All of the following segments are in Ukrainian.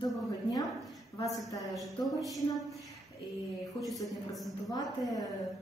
Доброго дня! Вас вітає Житомирщина. І хочу сьогодні презентувати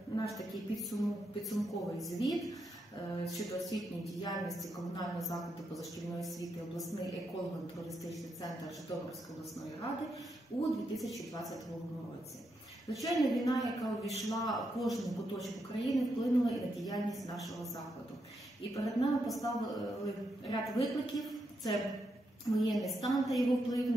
наш такий підсум- підсумковий звіт е, щодо освітньої діяльності комунального закладу позашкільної освіти обласний еколого-туристичний центр Житомирської обласної ради у 2022 році. Звичайно, війна, яка обійшла кожен куточок України, вплинула і на діяльність нашого закладу. І перед нами поставили ряд викликів: це воєнний стан та його вплив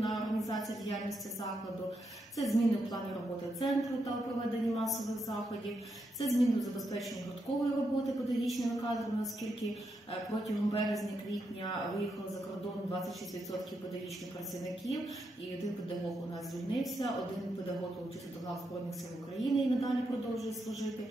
на організацію діяльності закладу, це зміни в плані роботи центру та у проведенні масових заходів, це зміни у забезпеченні гурткової роботи педагогічними кадрами, оскільки е, протягом березня-квітня виїхало за кордон 26% педагогічних працівників, і один педагог у нас звільнився, один педагог долучився до лав Збройних сил України і надалі продовжує служити.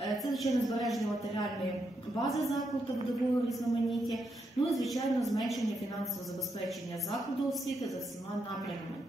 Е, Це, звичайно, збереження матеріальної бази закладу видового різноманіття, ну і, звичайно, зменшення фінансового забезпечення закладу освіти за всіма напрямами.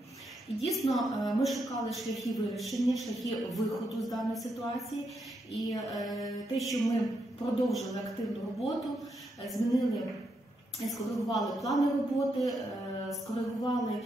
І дійсно, е, ми шукали шляхи вирішення, шляхи виходу з даної ситуації. І е, те, що ми продовжили активну роботу, змінили, скоригували плани роботи, скоригували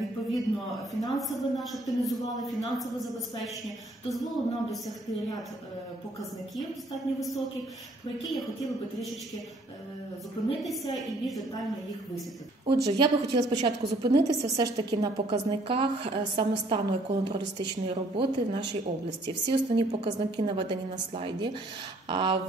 відповідно фінансове наше, оптимізували фінансове забезпечення, дозволило нам досягти ряд е, показників достатньо високих, про які я хотіла би трішечки е, зупинитися і більш детально їх висвітлити. Отже, я би хотіла спочатку зупинитися все ж таки на показниках е, саме стану еколого-туристичної роботи в нашій області. Всі основні показники наведені на слайді.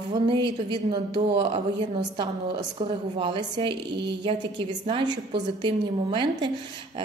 Вони відповідно до воєнного стану скоригувалися, і я тільки відзначу позитивні моменти е,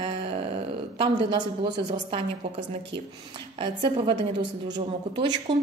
там, де в нас відбулося зростання показників. Е, Це проведення досліду в живому куточку,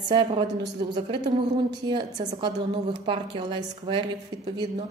це проведення дослідів у закритому ґрунті, це закладено нових парків, алей, скверів відповідно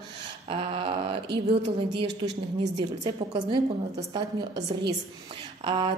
е, і виготовлення дії штучних гніздів. Цей показник у нас достатньо зріс.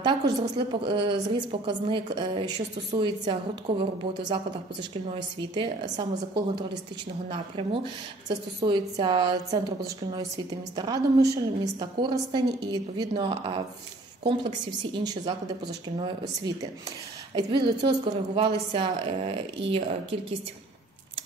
Також зросли е, зріс показник, е, що стосується гурткової роботи в закладах позашкільної освіти, саме з еколого-туристичного напряму. Це стосується центру позашкільної освіти міста Радомишль, міста Коростень і відповідно в комплексі всі інші заклади позашкільної освіти. Відповідно до цього скоригувалися е, і е, кількість.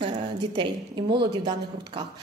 е, Дітей і молоді в даних гуртках.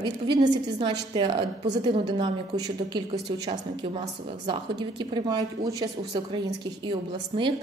Відповідно, слід відзначити позитивну динаміку щодо кількості учасників масових заходів, які приймають участь у всеукраїнських і обласних.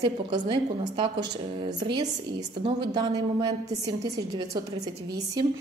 Цей показник у нас також зріс і становить в даний момент 7938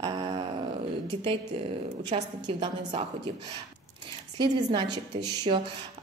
е, дітей, учасників даних заходів. Слід відзначити, що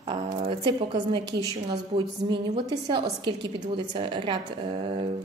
е, цей показники, що у нас будуть змінюватися, оскільки підводиться ряд е,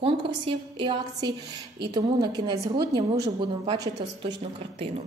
конкурсів і акцій, і тому на кінець грудня ми вже будемо бачити остаточну картину.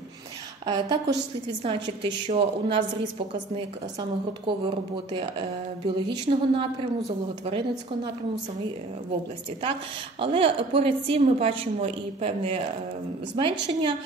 Е, Також слід відзначити, що у нас зріс показник саме грудкової роботи е, біологічного напряму, зоологотваринницького напряму саме е, в області. Так? Але поряд з цим ми бачимо і певне е, зменшення.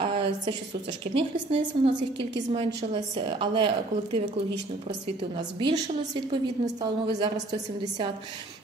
Е, Це що стосується шкільних лісництв, у нас їх кількість зменшилась, е, але колектив екологічної просвіти у нас збільшилось відповідно, стало новий зараз 170.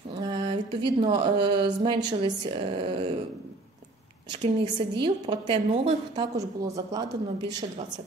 Е, Відповідно, е, зменшились е, шкільних садів, проте нових також було закладено більше 20.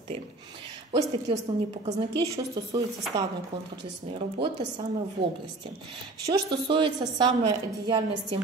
Ось такі основні показники, що стосуються стану контролісної роботи саме в області. Що ж стосується саме діяльності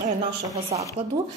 е, нашого закладу,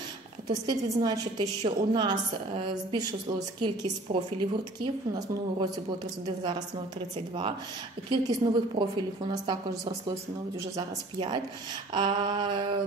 то слід відзначити, що у нас е, збільшилась кількість профілів гуртків. У нас в минулому році було 31, зараз становить 32. Кількість нових профілів у нас також зросло і становить вже зараз 5.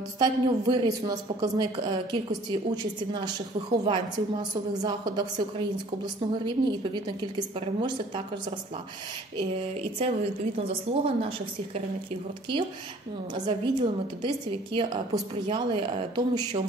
Достатньо виріс у нас показник е, кількості участі наших вихованців в масових заходах всеукраїнського обласного рівня, і відповідно кількість переможців також зросла. Е, І це відповідно заслуга наших всіх керівників гуртків за відділом методистів, які посприяли тому, що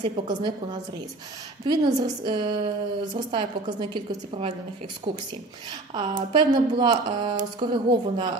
цей показник у нас зріс. Відповідно, е, зростає показник кількості проведених екскурсій. Певна була е, скоригована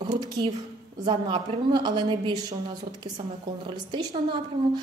грудків гуртків. За напрямами, але найбільше у нас гуртки саме контролістичного напряму,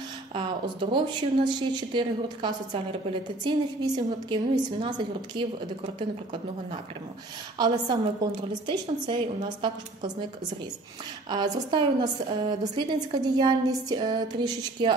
оздоровчі у нас ще є 4 гуртка, соціально-реабілітаційних 8 гуртків, ну і 17 гуртків декоративно-прикладного напряму. Але саме контролістично цей у нас також показник зріс. Зростає у нас е, дослідницька діяльність е, трішечки,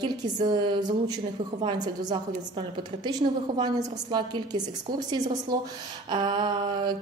кількість е, залучених вихованців до заходів національно-патріотичного виховання зросла, кількість екскурсій зросло,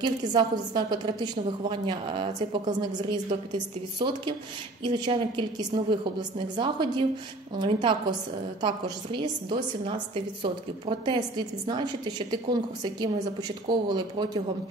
кількість заходів національно-патріотичного виховання цей показник зріс до 50%. І, звичайно, кількість нових обласних заходів він також, е, також зріс до 17%. Проте слід відзначити, що ті конкурси, які ми започатковували протягом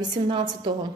18-го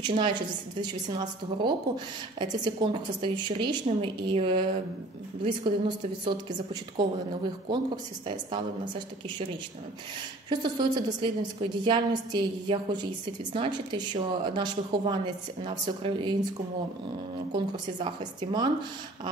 Починаючи з 2018 року, е, ці всі конкурси стають щорічними, і е, близько 90% започаткованих нових конкурсів стали в нас все ж таки щорічними. Що стосується дослідницької діяльності, я хочу і відзначити, що наш вихованець на всеукраїнському конкурсі захисті МАН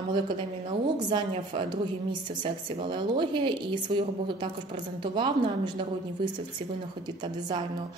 Малої академії наук зайняв друге місце в секції валеологія і свою роботу також презентував на міжнародній виставці винаходів та дизайну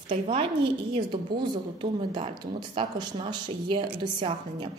в Тайвані і здобув золоту медаль. Тому це також наше є досягнення.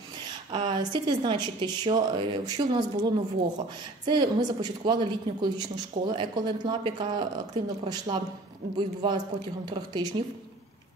Слід відзначити, що е, що в нас було нового. Це ми започаткували літню екологічну школу Еколендлаб, яка активно пройшла, відбувалася протягом трьох тижнів.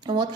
От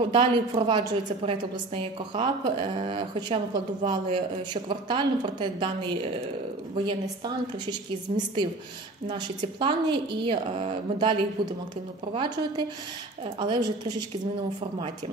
е, далі впроваджується проект обласний екохаб, е, хоча ми планували щоквартально, проте даний воєнний стан трішечки змістив наші ці плани, і ми далі їх будемо активно впроваджувати, але вже трішечки змінимо форматі.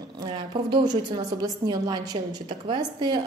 Продовжуються у нас обласні онлайн-челенджі та квести.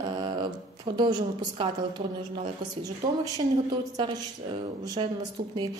Продовжуємо випускати електронний журнал «Екосвіт Житомирщини», готується зараз вже наступний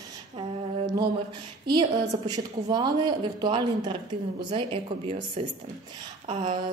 номер. І започаткували віртуальний інтерактивний музей «Екобіосистем».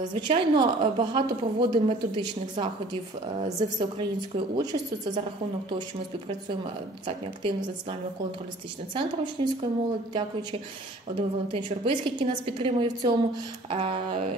Звичайно, багато проводимо методичних заходів з всеукраїнською участю. Це за рахунок того, що ми співпрацюємо достатньо активно з національним контролістичним центром учнівської молоді, дякуючи Володимиру Валентиновичу Чорбиський, який нас підтримує в цьому.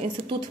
Інститут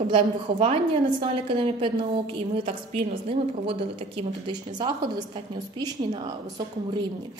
проблем виховання Національної академії педнаук, і ми так спільно з ними проводили такі методичні заходи, достатньо успішні на високому рівні.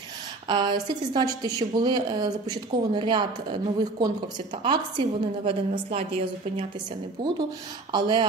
Слід відзначити, що були започатковані ряд нових конкурсів та акцій. Вони наведені на слайді, я зупинятися не буду, але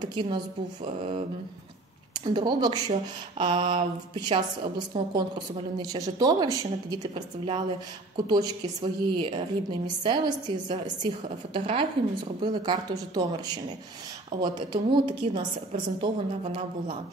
такий у нас був. Доробок, що а, під час обласного конкурсу мальовнича Житомирщина діти представляли куточки своєї рідної місцевості. З цих фотографій ми зробили карту Житомирщини. От тому такі в нас презентована вона була.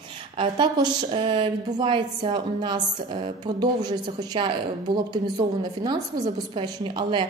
Також відбувається у нас, продовжується, хоча було оптимізовано фінансове забезпечення, але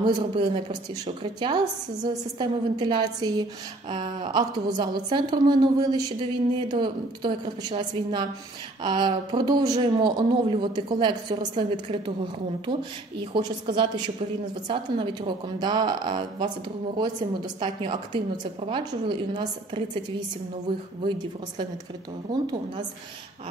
ми зробили найпростіше укриття з системи вентиляції, актову залу центру ми оновили ще до війни. до того, як розпочалась війна, продовжуємо оновлювати колекцію рослин відкритого ґрунту. І хочу сказати, що порівняно з 20 навіть роком, да, в 22 році ми достатньо активно це впроваджували, і у нас 38 нових видів рослин відкритого ґрунту у нас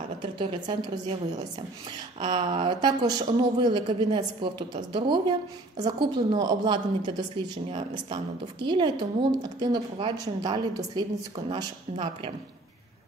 на території центру з'явилося. Також оновили кабінет спорту та здоров'я, закуплено обладнання для дослідження стану довкілля, тому активно впроваджуємо далі дослідницько наш напрям.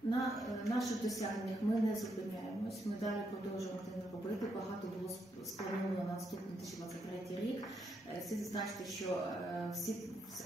На е, наших досягненнях ми не зупиняємось, ми далі продовжуємо робити. Багато було сплановано на наступний 2023 рік. Е, слід зазначити, що е, всі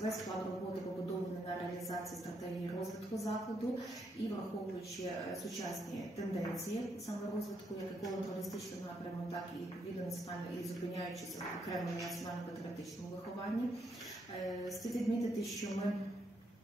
весь план роботи побудований на реалізації стратегії розвитку закладу і враховуючи сучасні тенденції саме розвитку, як і туристичного напряму, так і відповідно національно і зупиняючись в окремому національно-патріотичному вихованні. Слід відмітити, що ми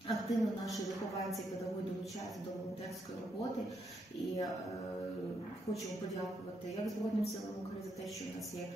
Активно наші вихованці педагоги долучаються до волонтерської роботи і е, хочемо подякувати як Збройним силам України за те, що в нас є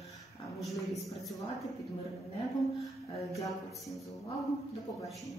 можливість працювати під мирним небом. Е, дякую всім за увагу. До побачення.